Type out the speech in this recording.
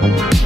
Bye.